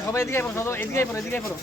সবাই এদিকে পড়ো এদিকে পড়ো এদিকে পড়ো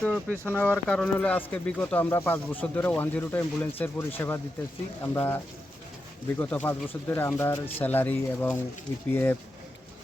তো পিছনে হওয়ার কারণ হলো আজকে বিগত আমরা পাঁচ বছর ধরে ওয়ান জিরো টু অ্যাম্বুলেন্সের পরিষেবা দিতেছি। আমরা বিগত পাঁচ বছর ধরে আমরা স্যালারি এবং ইপিএফ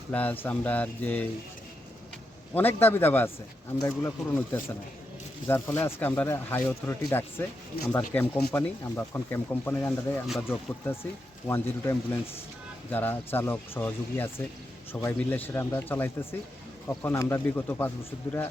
প্লাস আমরা যে অনেক দাবি দাবা আছে, আমরা এগুলো পূরণ হইতেছে না। যার ফলে আজকে আমরা হাই অথরিটি ডাকছে আমরা ক্যাম্প কোম্পানি আমরা এখন ক্যাম্প কোম্পানির আন্ডারে আমরা জব করতেছি। ওয়ান জিরো টু অ্যাম্বুলেন্স যারা চালক, সহযোগী আছে, সবাই মিলে সেটা আমরা চালাইতেছি। তখন আমরা বিগত পাঁচ বছর ধরে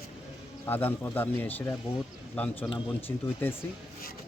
আদান প্রদান নিয়ে সেটা বহুত লাঞ্ছনা বঞ্চিত হইতেছি।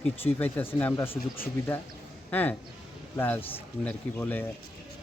কিচ্ছুই পাইতেছি না আমরা সুযোগ সুবিধা হ্যাঁ? প্লাস আপনার কি বলে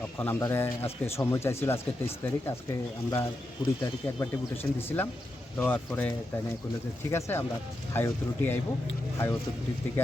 তখন আমরা আজকে সময় চাইছিল, আজকে তেইশ তারিখ, আজকে আমরা কুড়ি তারিখে একবার ডেপুটেশন দিছিলাম। দেওয়ার পরে তাই করল যে, ঠিক আছে, আমরা হাই অথরিটি আইব। হাই অথরিটির থেকে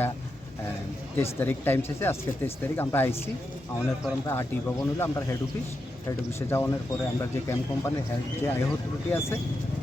তেইশ তারিখ টাইম শেষে, আজকে তেইশ তারিখ আমরা আইসি আমাদের পর আমরা আরটি ভবন হলো আমরা হেড অফিস হেড অফিসে যাওয়ানোর পরে আমরা যে ক্যাম্প কোম্পানির হেড যে হাই অথরিটি আছে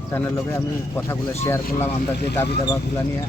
তাদের লগে আমি কথাগুলো শেয়ার করলাম, আমরা যে দাবি দাবাগুলো নিয়ে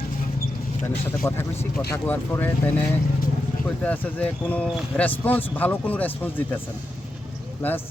তাদের সাথে কথা কইছি। কথা কোয়ার পরে তাইনে কইতে আছে যে কোনো রেসপন্স ভালো কোনো রেসপন্স দিতেছে না। প্লাস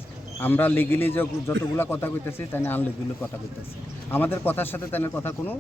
আমরা লিগেলি যতগুলো কথা কইতেছি তাই আনলিগেলি কথা কইতেছি। আমাদের কথার সাথে তাদের কথা কোনো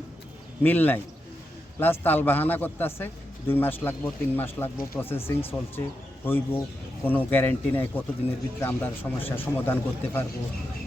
মিল নাই। প্লাস তাল বাহানা করতেছে, দুই মাস লাগবো, তিন মাস লাগবো প্রসেসিং চলছে। হইব, কোনো গ্যারেন্টি নেই কতদিনের ভিতরে আমরা সমস্যার সমাধান করতে পারব,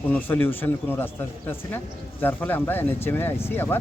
কোনো সলিউশন কোনো রাস্তা দেখতেছি না। যার ফলে আমরা এনএচএমে আইসি আবার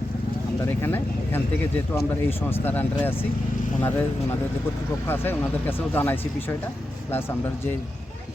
আমরা এখানে, এখান থেকে যেহেতু আমরা এই সংস্থার আন্ডারে আছি ওনাদের ওনাদের যে কর্তৃপক্ষ আছে, ওনাদের কাছেও জানাইছি বিষয়টা। প্লাস আমরা যে,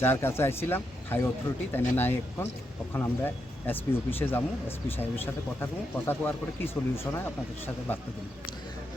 যার কাছে আইছিলাম হাই অথরিটি তাই নাই এখন, তখন আমরা এসপি অফিসে যাব এসপি সাহেবের সাথে কথা কমু কথা কোয়ার পরে কী সলিউশন হয় আপনাদের সাথে বার্তা দেবো।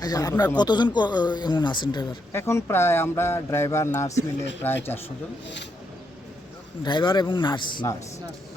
আচ্ছা আপনার কতজন এমন আছেন ড্রাইভার এখন প্রায় আমরা ড্রাইভার নার্স মিলে প্রায় চারশো জন। ড্রাইভার এবং নার্স নার্স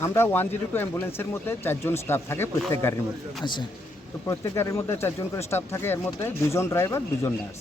আমরা ওয়ান জিরো টু অ্যাম্বুলেন্সের মধ্যে চারজন স্টাফ থাকে প্রত্যেক গাড়ির মধ্যে। আচ্ছা। তো প্রত্যেক গাড়ির মধ্যে চারজন করে স্টাফ থাকে এর মধ্যে দুজন ড্রাইভার দুজন নার্স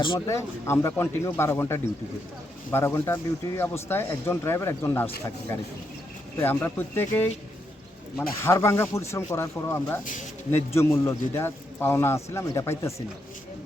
এর মধ্যে আমরা কন্টিনিউ বারো ঘণ্টা ডিউটি করি। বারো ঘণ্টা ডিউটি অবস্থায় একজন ড্রাইভার একজন নার্স থাকে গাড়িতে। তো আমরা প্রত্যেকেই মানে হাড় ভাঙ্গা পরিশ্রম করার পরও আমরা ন্যায্য মূল্য যেটা পাওনা আসছিলাম এটা পাইতেছি না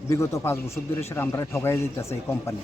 বিগত পাঁচ বছর ধরে সেটা আমরা ঠকাই দিতেছে এই কোম্পানি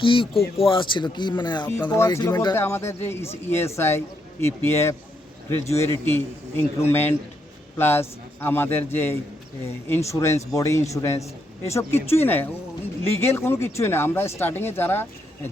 কি কোয়া ছিল কি মানে আপনাদের আমাদের যে ESI EPF gratuity increment plus আমাদের যে ইন্স্যুরেন্স বডি ইন্স্যুরেন্স এসব কিচ্ছুই নাই। লিগেল কোনো কিচ্ছুই না আমরা স্টার্টিংয়ে যারা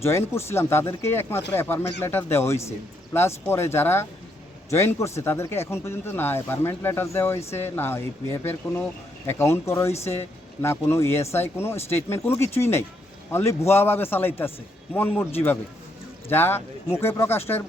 জয়েন করছিলাম তাদেরকেই একমাত্র অ্যাপার্টমেন্ট লেটার দেওয়া হয়েছে প্লাস পরে যারা জয়েন করছে তাদেরকে এখন পর্যন্ত না অ্যাপার্টমেন্ট লেটার দেওয়া হয়েছে না ইপিএফ এর কোনো অ্যাকাউন্ট করা হয়েছে না কোনো ইএসআই কোনো স্টেটমেন্ট কোনো কিছুই নাই। অনলি ভুয়াভাবে চালাইতেছে মন মর্জিভাবে। যা মুখে প্রকাশের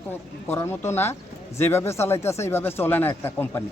করার মতো না যেভাবে চালাইতেছে এইভাবে চলে না একটা কোম্পানি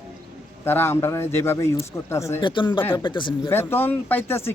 তারা আমরা যেভাবে ইউজ করতেছে বেতন বেতন? বেতন পাইতেছি